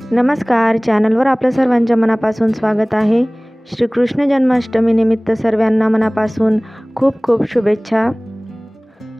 नमस्कार चॅनलवर आपल्या सर्वांच्या मनापासून स्वागत आहे. श्रीकृष्ण जन्माष्टमीनिमित्त सर्वांना मनापासून खूप खूप शुभेच्छा.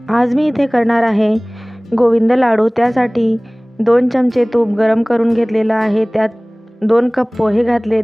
आज मी इथे करणार आहे गोविंद लाडू. त्यासाठी दोन चमचे तूप गरम करून घेतलेलं आहे. त्यात दोन कप पोहे घातलेत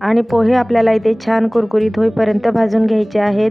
आणि पोहे आपल्याला इथे छान कुरकुरीत होईपर्यंत भाजून घ्यायचे आहेत.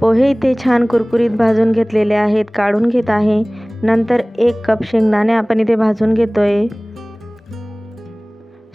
पोहे इथे छान कुरकुरीत भाजून घेतलेले आहेत. काढून घेत आहे. नंतर एक कप शेंगदाणे आपण इथे भाजून घेतो आहे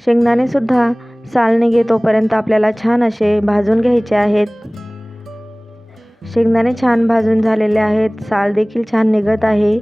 शेंगदाणेसुद्धा साल निघे तोपर्यंत आपल्याला छान असे भाजून घ्यायचे आहेत. शेंगदाणे छान भाजून झालेले आहेत. साल देखील छान निघत आहे.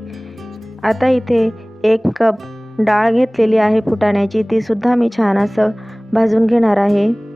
आता इथे एक कप डाळ घेतलेली आहे फुटाण्याची. तीसुद्धा मी छान असं भाजून घेणार आहे.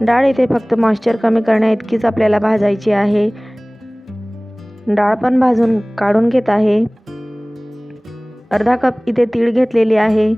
डाळ इथे फक्त मॉइश्चर कमी करण्या इतकीच आपल्याला भाजायची आहे. डाळ पण भाजून काढून घेत आहे. अर्धा कप इथे तीळ घेतलेली आहे.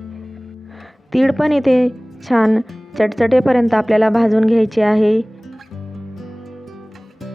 तीळ पण इथे छान चटचटेपर्यंत आपल्याला भाजून घ्यायची आहे.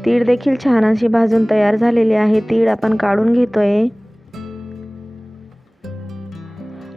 तीळ देखील छान अशी भाजून तयार झालेली आहे. तीळ आपण काढून घेतोय.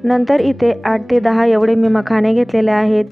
नंतर इथे आठ ते दहा एवढे मी मखाने घेतलेले आहेत.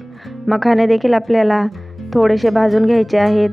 मखाने देखील आपल्याला थोडेसे भाजून घ्यायचे आहेत.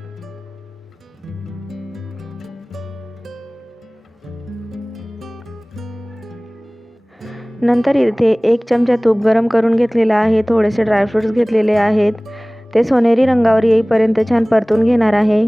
नंतर इथे एक चमचा तूप गरम करून घेतलेला आहे. थोडेसे ड्रायफ्रूट्स घेतलेले आहेत. ते सोनेरी रंगावर येईपर्यंत छान परतून घेणार आहे.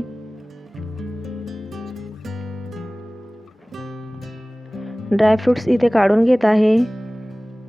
ड्रायफ्रूट्स इथे काढून घेत आहे.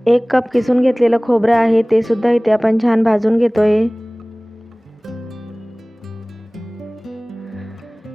एक कप किसून घेतलेलं खोबरं आहे. ते सुद्धा इथे आपण छान भाजून घेतोय.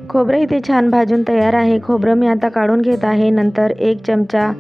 खोबरं इथे छान भाजून तयार आहे. खोबरं मी आता काढून घेत आहे. नंतर एक चमचा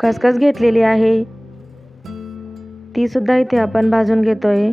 खसखस घेतलेली आहे. तीसुद्धा इथे आपण भाजून घेतोय.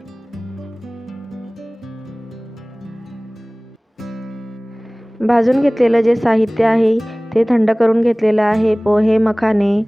भाजून घेतलेलं जे साहित्य आहे ते थंड करून घेतलेलं आहे. पोहे मखाने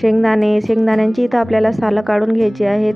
शेंगदाणे शेंगदाण्यांची इथं आपल्याला सालं काढून घ्यायची आहेत.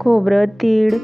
खोबरं तीळ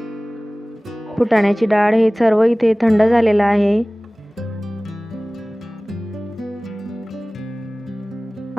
फुटाण्याची डाळ हे सर्व इथे थंड झालेलं आहे.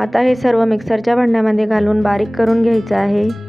आता हे सर्व मिक्सरच्या भांड्यामध्ये घालून बारीक करून घ्यायचं आहे.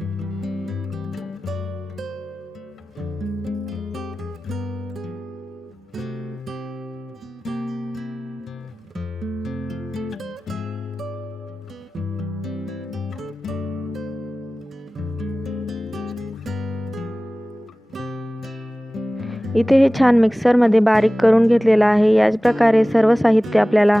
इथे हे छान मिक्सरमध्ये बारीक करून घेतलेलं आहे. याच प्रकारे सर्व साहित्य आपल्याला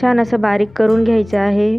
छान असं बारीक करून घ्यायचं आहे.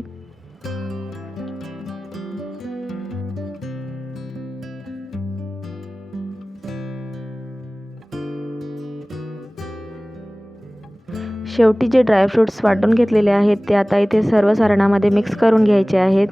शेवटी जे ड्रायफ्रूट्स वाटून घेतलेले आहेत ते आता इथे सर्व सारणामध्ये मिक्स करून घ्यायचे आहेत.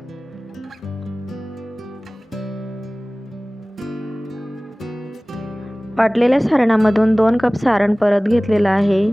वाटलेल्या सारणामधून दोन कप सारण परत घेतलेलं आहे.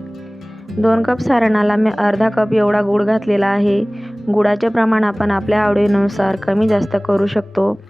दोन कप सारणाला मी अर्धा कप एवढा गूळ घातलेला आहे. गुळाचे प्रमाण आपण आपल्या आवडीनुसार कमी जास्त करू शकतो.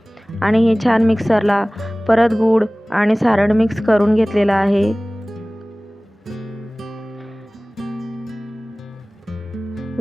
आणि हे छान मिक्सरला परत गूळ आणि सारण मिक्स करून घेतलेलं आहे.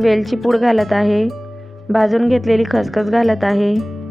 वेलची पूड घालत आहे. भाजून घेतलेली खसखस घालत आहे.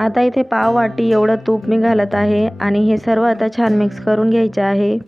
आता इथे पाव वाटी एवढं तूप मी घालत आहे आणि हे सर्व आता छान मिक्स करून घ्यायचे आहे.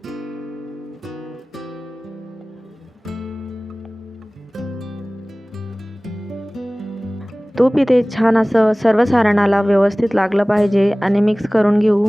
तूप इथे छान असं सर्व सारणाला व्यवस्थित लागलं पाहिजे आणि मिक्स करून घेऊ.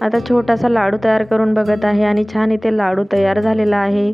आता छोटासा लाडू तयार करून बघत आहे आणि छान इथे लाडू तयार झालेला आहे.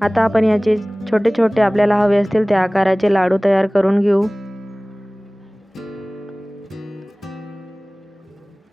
आता आपण याचे छोटे छोटे आपल्याला हवे असतील त्या आकाराचे लाडू तयार करून घेऊ.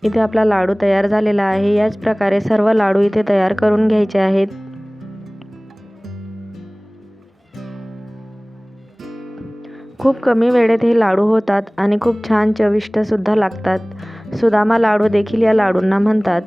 इथे आपला लाडू तयार झालेला आहे. याच प्रकारे सर्व लाडू इथे तयार करून घ्यायचे आहेत. खूप कमी वेळेत हे लाडू होतात आणि खूप छान चविष्टसुद्धा लागतात. सुदामा लाडू देखील या लाडूंना म्हणतात.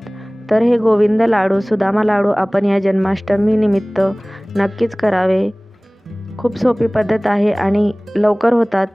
तर हे गोविंद लाडू सुदामा लाडू आपण या जन्माष्टमी निमित्त नक्कीच करावे. खूप सोपी पद्धत आहे आणि लवकर होतात.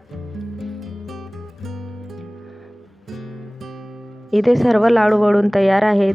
इथे सर्व लाडू वळून तयार आहेत.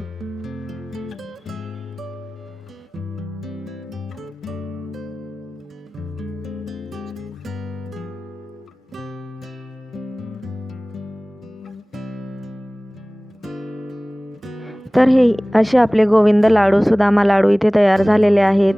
तर हे असे आपले गोविंद लाडू सुदामा लाडू इथे तयार झालेले आहेत.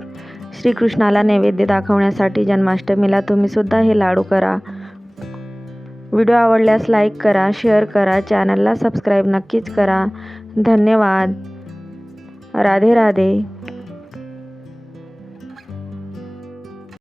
श्रीकृष्णाला नैवेद्य दाखवण्यासाठी जन्माष्टमीला तुम्हीसुद्धा हे लाडू करा. व्हिडिओ आवडल्यास लाईक करा शेअर करा चॅनलला सबस्क्राईब नक्कीच करा. धन्यवाद. राधे राधे.